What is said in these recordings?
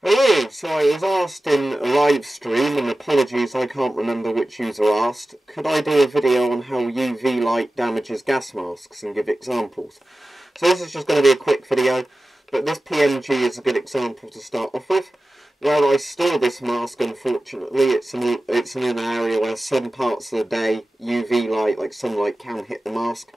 Hello, so I was asked in a live stream, and apologies I can't remember which user asked, could I do a video on how UV light damages gas masks and give examples. So this is just going to be a quick video, but this PMG is a good example to start off with. Where I store this mask, unfortunately, it's in, it's in an area where some parts of the day UV light, like sunlight, can hit the mask.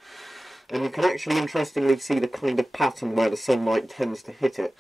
And you can actually interestingly see the kind of pattern where the sunlight tends to hit it.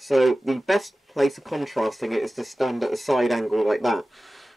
So the best place of contrasting it is to stand at a side angle like that.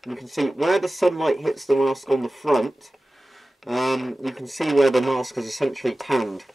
You can see where the sunlight hits the mask on the front, um, you can see where the mask is essentially tanned.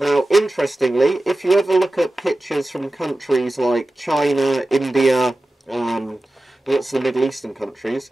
Now, interestingly, if you ever look at pictures from countries like China, India, um, lots of the Middle Eastern countries,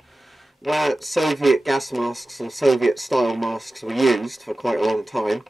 where Soviet gas masks or Soviet style masks were used for quite a long time,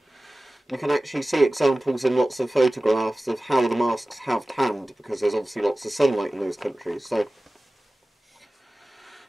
you can actually see examples in lots of photographs of how the masks have tanned, because there's obviously lots of sunlight in those countries. So,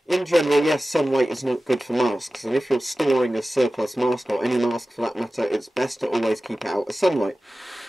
in general, yes, sunlight is not good for masks, and if you're storing a surplus mask, or any mask for that matter, it's best to always keep it out of sunlight.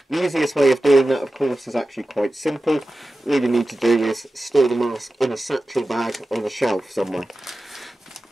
The easiest way of doing that, of course, is actually quite simple. All you need to do is store the mask in a satchel bag on a shelf somewhere.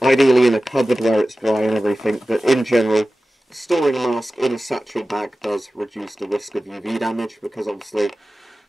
Ideally in a cupboard where it's dry and everything, but in general, storing a mask in a satchel bag does reduce the risk of UV damage, because obviously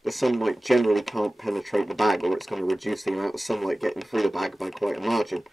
the sunlight generally can't penetrate the bag or it's going to reduce the amount of sunlight getting through the bag by quite a margin.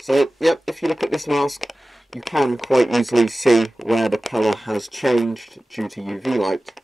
So, yep, if you look at this mask, you can quite easily see where the colour has changed due to UV light.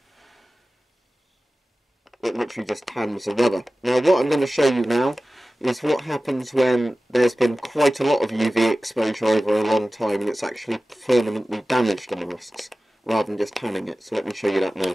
It literally just tans the rubber. Now, what I'm going to show you now is what happens when there's been quite a lot of UV exposure over a long time and it's actually permanently damaged the masks, rather than just tanning it. So let me show you that now.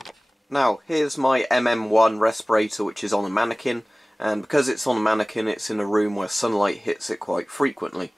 Now, here's my MM1 respirator which is on a mannequin, and because it's on a mannequin it's in a room where sunlight hits it quite frequently.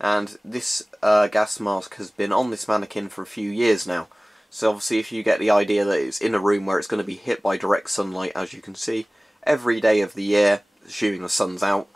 And this uh, gas mask has been on this mannequin for a few years now. So obviously if you get the idea that it's in a room where it's going to be hit by direct sunlight, as you can see, every day of the year, assuming the sun's out,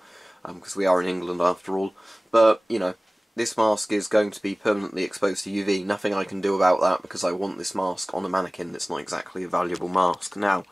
because um, we are in England after all, but, you know, this mask is going to be permanently exposed to UV. Nothing I can do about that because I want this mask on a mannequin that's not exactly a valuable mask. Now,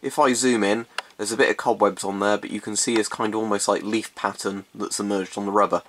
if I zoom in, there's a bit of cobwebs on there, but you can see it's kind of almost like leaf pattern that's emerged on the rubber.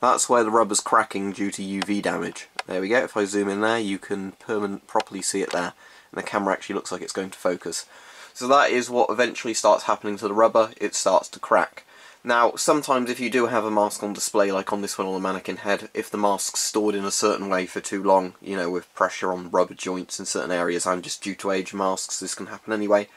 That's where the rubber's cracking due to UV damage. There we go, if I zoom in there, you can permanent properly see it there. And the camera actually looks like it's going to focus. So that is what eventually starts happening to the rubber, it starts to crack. Now, sometimes if you do have a mask on display, like on this one on the mannequin head, if the mask's stored in a certain way for too long, you know, with pressure on rubber joints in certain areas, and just due to age masks, this can happen anyway.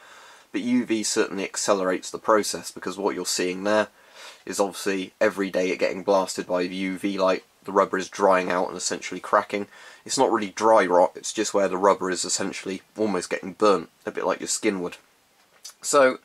But UV certainly accelerates the process, because what you're seeing there is obviously every day it getting blasted by UV light, the rubber is drying out and essentially cracking. It's not really dry rot, it's just where the rubber is essentially almost getting burnt, a bit like your skin would. So,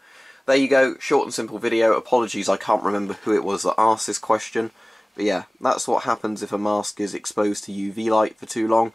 there you go, short and simple video. Apologies, I can't remember who it was that asked this question. But yeah, that's what happens if a mask is exposed to UV light for too long.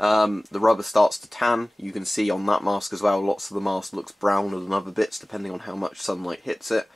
Um, the rubber starts to tan. You can see on that mask as well, lots of the mask looks browner than other bits depending on how much sunlight hits it.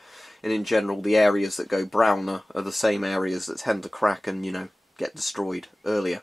And in general, the areas that go browner are the same areas that tend to crack and, you know, get destroyed earlier.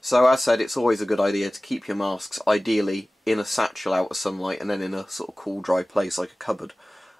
So as I said, it's always a good idea to keep your masks ideally in a satchel out of sunlight and then in a sort of cool dry place like a cupboard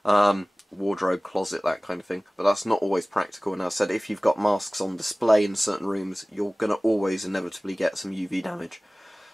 um, wardrobe, closet, that kind of thing. But that's not always practical. And I said, if you've got masks on display in certain rooms, you're going to always inevitably get some UV damage.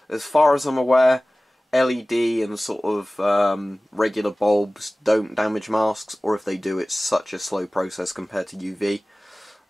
As far as I'm aware, LED and sort of um, regular bulbs don't damage masks, or if they do, it's such a slow process compared to UV.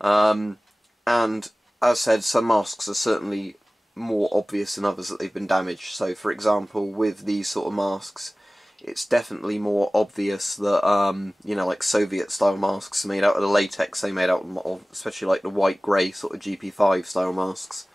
Um, and as said, some masks are certainly more obvious than others that they've been damaged. So, for example, with these sort of masks, it's definitely more obvious that, um, you know, like Soviet style masks made out of the latex they made out of, especially like the white grey sort of GP5 style masks.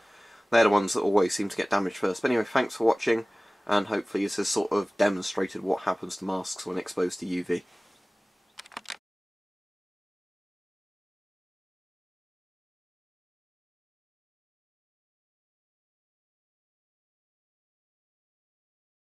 They're the ones that always seem to get damaged first. But anyway, thanks for watching, and hopefully this has sort of demonstrated what happens to masks when exposed to UV.